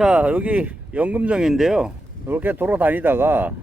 자 여기 연금정인데요. 이렇게 돌아다니다가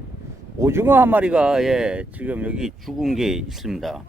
오징어 한 마리가 예 지금 여기 죽은 게 있습니다.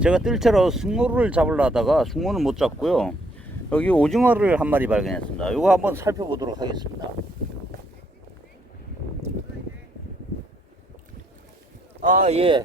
제가 뜰채로 숭어를 잡으려 하다가 숭어는 못 잡고요. 여기 오징어를 한 마리 발견했습니다. 이거 한번 살펴보도록 하겠습니다. 아 예.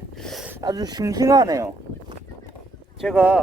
아주 싱싱하네요. 제가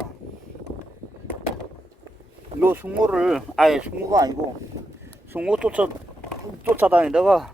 요 숭어를 아예 숭어가 아니고 숭어 쫓아 쫓아다니다가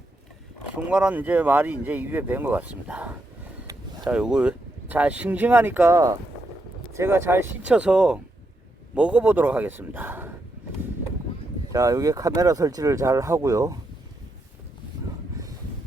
숭어는 이제 말이 이제 입에 밴것 같습니다. 자, 요걸 자 싱싱하니까 제가 잘 씻혀서 먹어보도록 하겠습니다. 자, 여기 카메라 설치를 잘 하고요.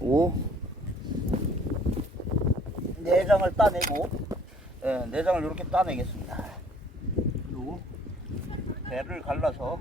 오 내장을 따내고 예, 내장을 이렇게 따내겠습니다. 그리고 배를 갈라서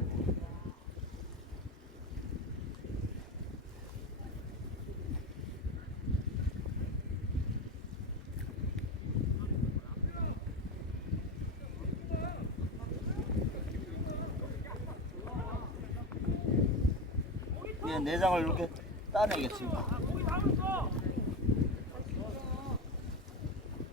예, 내장을 이렇게 따내겠습니다.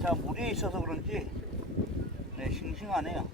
자, 물에 있어서 그런지 네, 싱싱하네요.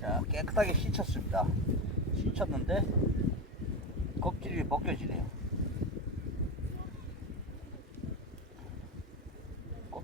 자, 깨끗하게 씻혔습니다. 씻혔는데 껍질이 벗겨지네요.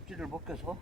껍질을 벗겨서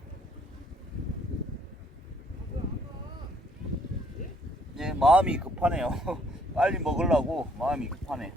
네, 마음이 급하네요. 빨리 먹으려고 마음이 급하네요.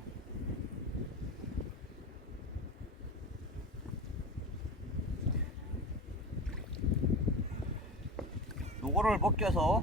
요거를 벗겨서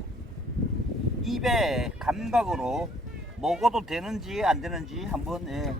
입에 감각으로 먹어도 되는지 안 되는지 한번 예,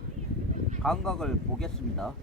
감각을 보겠습니다.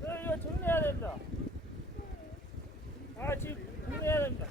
저 이거 정리해야 됩니다. 아 지금 정리해야 됩니다.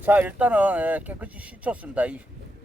자 일단은 예, 깨끗이 씻혔습니다. 이-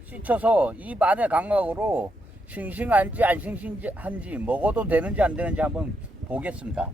씻혀서 입 안의 감각으로 싱싱한지 안 싱싱한지 먹어도 되는지 안 되는지 한번 보겠습니다.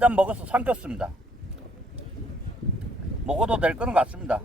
일단 먹어서 삼켰습니다. 먹어도 될 거는 같습니다.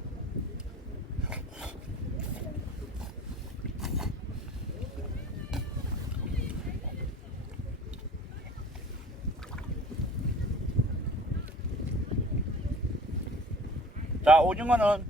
자, 오징어는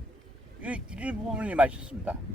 이 일부분이 맛있습니다.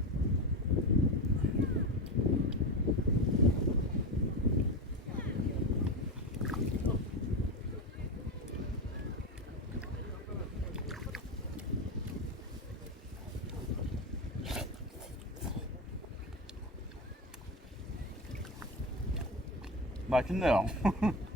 맛있네요.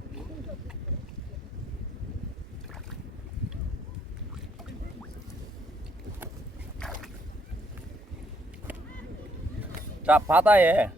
자 바다에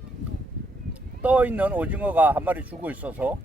떠 있는 오징어가 한 마리 죽어 있어서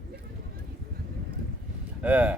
예,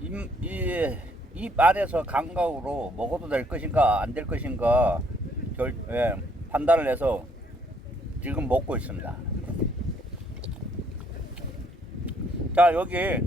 이, 이, 입 안에서 감각으로 먹어도 될 것인가 안 될 것인가 결, 예, 판단을 해서 지금 먹고 있습니다. 자 여기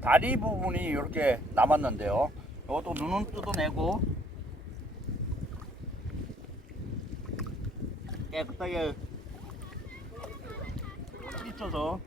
다리 부분이 이렇게 남았는데요. 이것도 눈은 뜯어내고 깨끗하게 씻어서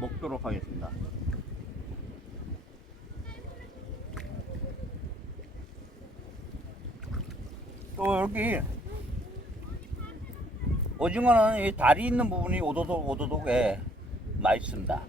먹도록 하겠습니다. 또 여기 오징어는 이 다리 있는 부분이 오도독 오도독에 맛있습니다.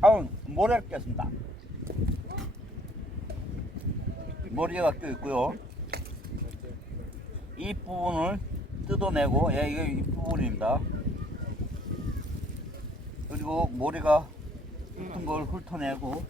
아우 모래 꼈습니다. 머리가 껴 있고요. 이 부분을 뜯어내고 예 이게 이 부분입니다. 이거 모래가 훑은 걸 훑어내고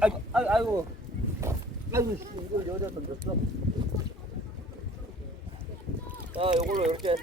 아이고 아이고 아이고 이걸 여기다 던졌어 자 요걸로 이렇게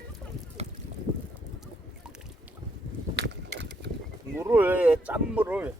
물을 짠물을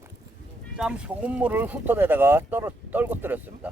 짬 소금물을 훑어내다가 떨어 떨궈뜨렸습니다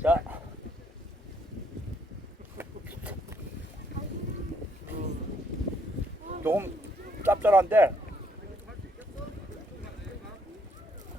자 조금 짭짤한데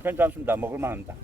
괜찮습니다. 먹을만 합니다.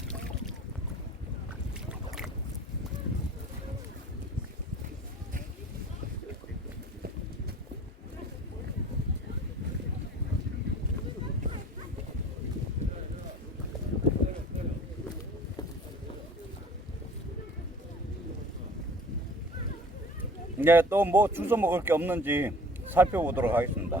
이제 또 뭐 주워 먹을 게 없는지 살펴보도록 하겠습니다.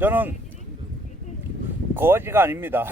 저는 거지가 아닙니다.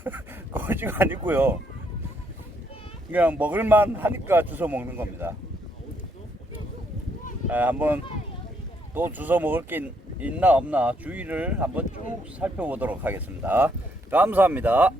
거지가 아니고요. 그냥 먹을만 하니까 주워 먹는 겁니다. 아, 한번 또 주워 먹을 게 있- 있나 없나 주의를 한번 쭉 살펴보도록 하겠습니다. 감사합니다.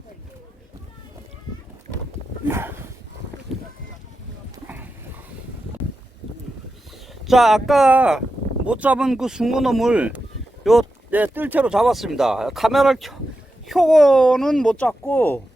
자, 아까 못 잡은 그 숭어놈을 요 네, 뜰채로 잡았습니다. 카메라를 켜, 켜고는 못 잡고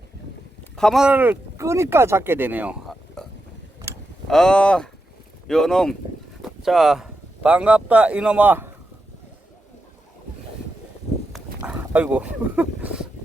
카메라를 끄니까 잡게 되네요. 아, 요놈. 자, 반갑다 이놈아. 아이고.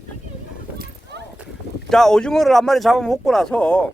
자, 오징어를 한 마리 잡아먹고 나서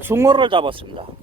숭어를 잡았습니다.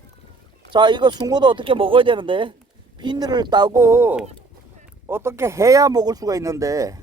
자, 이거 숭어도 어떻게 먹어야 되는데 비늘을 따고 어떻게 해야 먹을 수가 있는데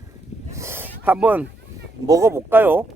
한번 먹어볼까요?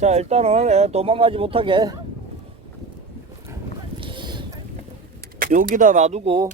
자, 일단은 예, 도망가지 못하게 여기다 놔두고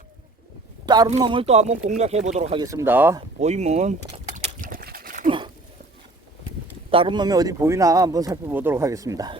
다른 놈을 또 한번 공략해 보도록 하겠습니다. 보이면 다른 놈이 어디 보이나 한번 살펴보도록 하겠습니다.